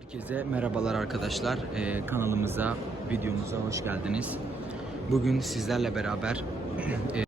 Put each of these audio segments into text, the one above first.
Herkese merhabalar arkadaşlar. Ee, kanalımıza, videomuza hoş geldiniz. Bugün sizlerle beraber e,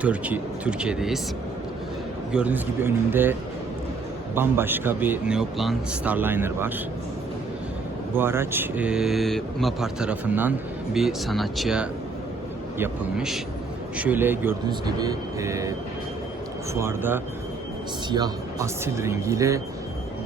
Türkiye Türkiye'deyiz. Gördüğünüz gibi önümde bambaşka bir Neoplan Starliner var. Bu araç e, Mapar tarafından bir sanatçıya yapılmış. Şöyle gördüğünüz gibi e, fuarda siyah asil rengiyle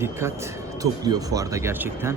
dikkat topluyor fuarda gerçekten.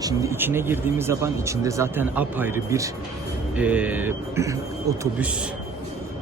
Şimdi içine girdiğimiz zaman içinde zaten apayrı bir e, otobüs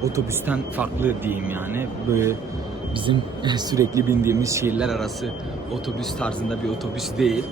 otobüsten farklı diyeyim yani. Böyle bizim sürekli bindiğimiz şehirler arası otobüs tarzında bir otobüs değil.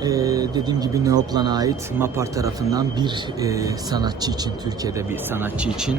Ee, dediğim gibi Neoplan'a ait Mapar tarafından bir e, sanatçı için, Türkiye'de bir sanatçı için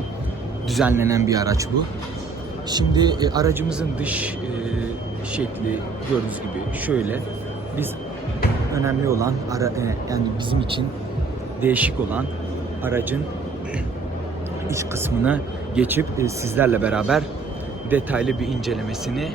düzenlenen bir araç bu. Şimdi e, aracımızın dış e, şekli gördüğünüz gibi şöyle. Biz önemli olan ara, e, yani bizim için değişik olan aracın iç kısmını geçip e, sizlerle beraber detaylı bir incelemesini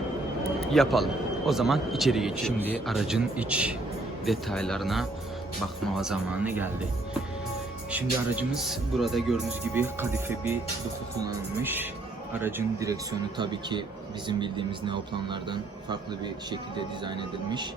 yapalım. O zaman içeri geç. Şimdi aracın iç detaylarına bakma zamanı geldi. Şimdi aracımız burada gördüğünüz gibi kadife bir doku kullanılmış. Aracın direksiyonu tabii ki bizim bildiğimiz neoplanlardan farklı bir şekilde dizayn edilmiş.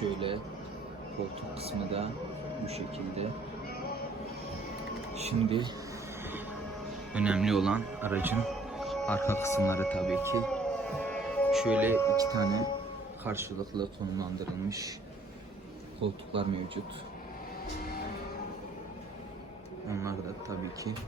Şöyle koltuk kısmı da bu şekilde. Şimdi önemli olan aracın arka kısımları tabii ki. Şöyle iki tane karşılıklı konumlandırılmış koltuklar mevcut. Onlar da tabii ki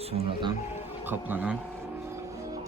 sonradan kaplanan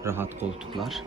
rahat koltuklar.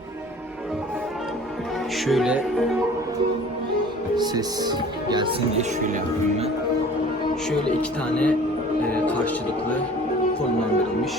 Şöyle ses gelsin diye şöyle yapıyorum ben. Şöyle iki tane e, karşılıklı konumlandırılmış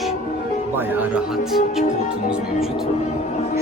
bayağı rahat iki koltuğumuz mevcut.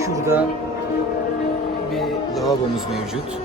Şurada bir lavabomuz mevcut.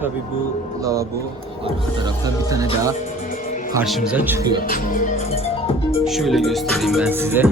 Tabi bu lavabo arka tarafta bir tane daha karşımıza çıkıyor. Şöyle göstereyim ben size.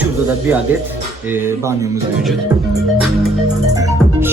Şurada da bir adet e, banyomuz mevcut.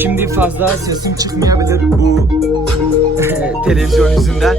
Şimdi fazla sesim çıkmayabilir bu televizyon yüzünden.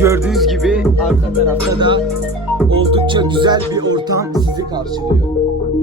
Gördüğünüz gibi arka tarafta da oldukça güzel bir ortam sizi karşılıyor.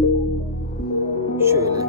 Şöyle.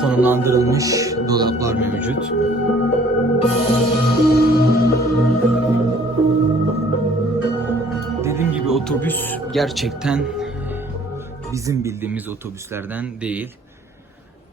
Konumlandırılmış dolaplar mevcut. Otobüs gerçekten bizim bildiğimiz otobüslerden değil.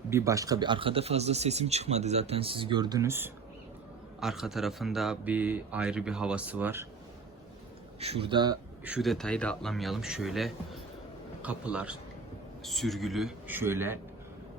Bir başka bir arkada fazla sesim çıkmadı zaten siz gördünüz. Arka tarafında bir ayrı bir havası var. Şurada şu detayı da atlamayalım. Şöyle kapılar sürgülü şöyle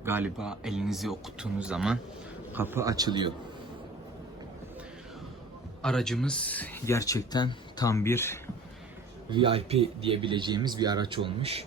galiba elinizi okuttuğunuz zaman kapı açılıyor. Aracımız gerçekten tam bir VIP diyebileceğimiz bir araç olmuş.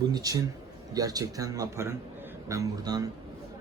Bunun için gerçekten Mapar'ın ben buradan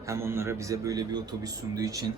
hem onlara bize böyle bir otobüs sunduğu için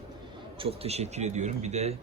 çok teşekkür ediyorum. Bir de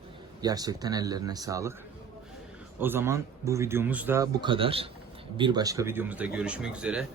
gerçekten ellerine sağlık. O zaman bu videomuz da bu kadar. Bir başka videomuzda görüşmek üzere.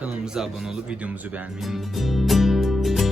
Kanalımıza abone olup videomuzu beğenmeyi unutmayın.